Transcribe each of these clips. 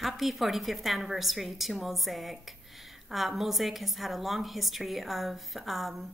Happy 45th anniversary to Mosaic. Uh, Mosaic has had a long history of um,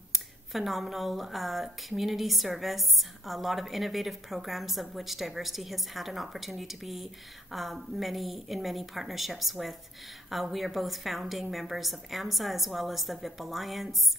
phenomenal uh, community service, a lot of innovative programs of which DIVERSEcity has had an opportunity to be um, many in many partnerships with. Uh, we are both founding members of AMSSA as well as the VIP Alliance.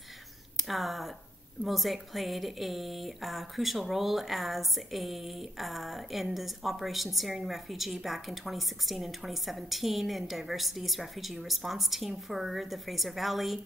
Mosaic played a uh, crucial role as a uh, in the Operation Syrian Refugee back in 2016 and 2017 in DIVERSEcity's refugee response team for the Fraser Valley.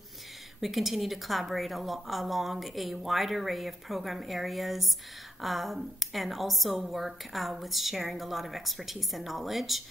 We continue to collaborate al along a wide array of program areas um, and also work uh, with sharing a lot of expertise and knowledge.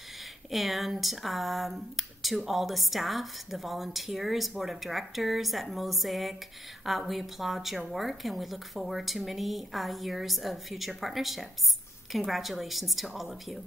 And um, to all the staff, the volunteers, board of directors at Mosaic. Uh, we applaud your work and we look forward to many uh, years of future partnerships. Congratulations to all of you.